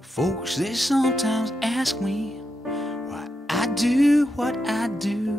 Folks, they sometimes ask me why I do what I do.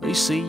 They say,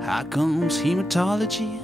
how comes hematology?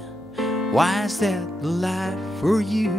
Why is that the life for you?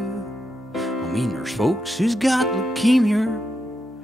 I mean, there's folks who's got leukemia,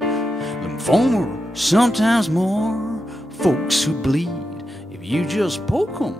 lymphoma, sometimes more. Folks who bleed if you just poke 'em.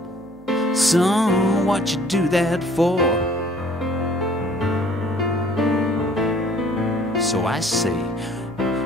Son, what you do that for? So I say,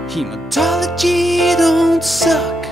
hematology don't suck.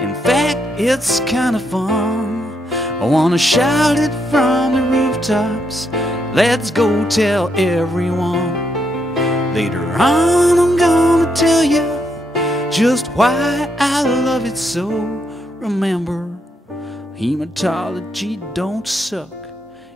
In fact, it's kind of fun. I wanna shout it from the rooftops. Let's go tell everyone. Later on, I'm gonna tell you just why I love it so. Remember, hematology don't suck,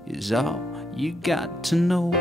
is all you got to know.